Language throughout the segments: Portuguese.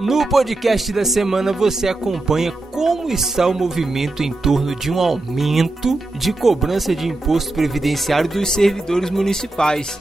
No podcast da semana você acompanha como está o movimento em torno de um aumento de cobrança de imposto previdenciário dos servidores municipais.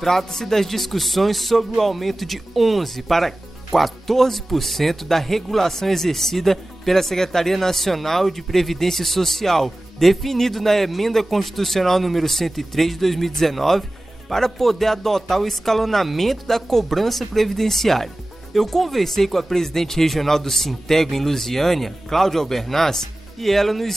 Trata-se das discussões sobre o aumento de 11 para 14% da regulação exercida pela Secretaria Nacional de Previdência Social, definido na emenda constitucional número 103 de 2019, para poder adotar o escalonamento da cobrança previdenciária. Eu conversei com a presidente regional do Sintego em Lusiânia, Cláudia Albernaz, e ela nos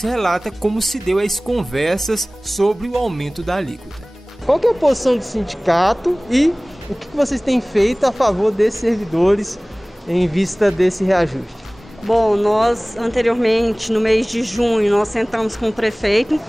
relata como se deu as conversas sobre o aumento da alíquota. Qual é a posição do sindicato e o que vocês têm feito a favor desses servidores em vista desse reajuste? Bom, nós anteriormente, no mês de junho, nós sentamos com o prefeito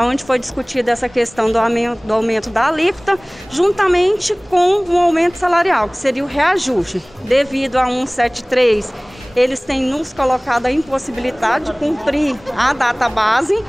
onde foi discutida essa questão do aumento, do aumento da alíquota, juntamente com um aumento salarial, que seria o reajuste. Devido a 173, eles têm nos colocado a impossibilidade de cumprir a data base,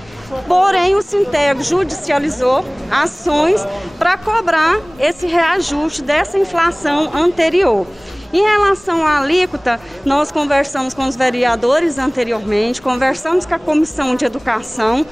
porém o Sinteg judicializou ações para cobrar esse reajuste dessa inflação anterior. Em relação à alíquota, nós conversamos com os vereadores anteriormente, conversamos com a Comissão de Educação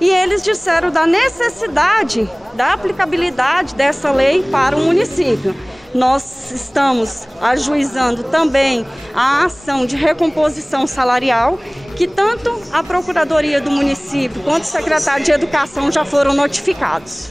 e eles disseram da necessidade da aplicabilidade dessa lei para o município. Nós estamos ajuizando também a ação de recomposição salarial, que tanto a Procuradoria do município quanto o secretário de Educação já foram notificados.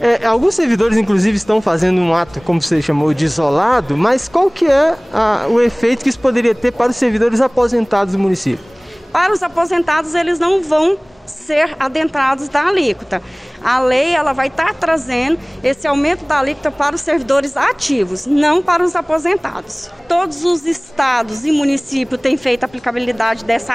É, alguns servidores, inclusive, estão fazendo um ato, como você chamou, de isolado, mas qual que é a, o efeito que isso poderia ter para os servidores aposentados do município? Para os aposentados, eles não vão ser adentrados da alíquota. A lei ela vai estar trazendo esse aumento da alíquota para os servidores ativos, não para os aposentados. Todos os estados e municípios têm feito a aplicabilidade dessa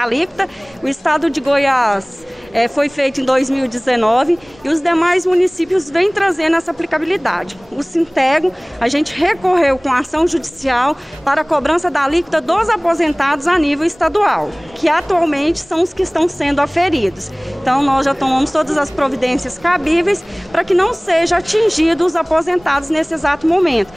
alíquota. O estado de Goiás é, foi feito em 2019 e os demais municípios vêm trazendo essa aplicabilidade. O Sintego, a gente recorreu com ação judicial para a cobrança da alíquota dos aposentados a nível estadual, que atualmente são os que estão sendo aferidos. Então, nós já tomamos todas as providências cabíveis para que não sejam atingidos os aposentados nesse exato momento.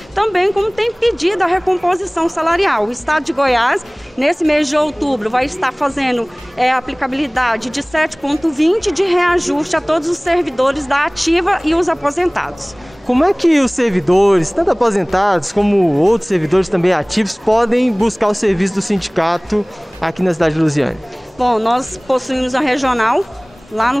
Também como tem pedido a recomposição salarial. O Estado de Goiás, nesse mês de outubro, vai estar fazendo é, aplicabilidade de 7,20 de reajuste a todos os servidores da ativa e os aposentados. Como é que os servidores, tanto aposentados como outros servidores também ativos, podem buscar o serviço do sindicato aqui na cidade de Lusiane? Bom, nós possuímos a regional lá no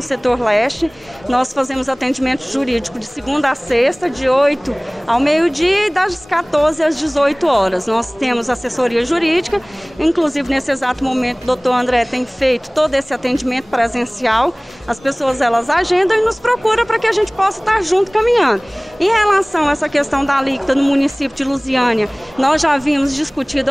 setor leste. Nós fazemos atendimento jurídico de segunda a sexta, de 8 ao meio-dia e das 14 às 18 horas. Nós temos assessoria jurídica, inclusive nesse exato momento o doutor André tem feito todo esse atendimento presencial. As pessoas elas agendam e nos procuram para que a gente possa estar junto caminhando. Em relação a essa questão da alíquota no município de Lusiânia, nós já havíamos discutido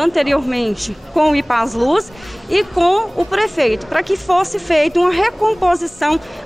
anteriormente com o IPAS Luz e com o prefeito, para que fosse feita uma recomposição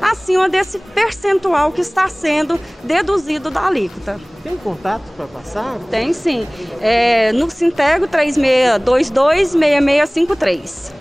acima desse percentual que está sendo deduzido da alíquota. Tem contato para passar? Tem sim. É, no Sintego 3622-6653.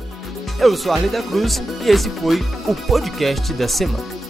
Eu sou Arley da Cruz e esse foi o podcast da semana.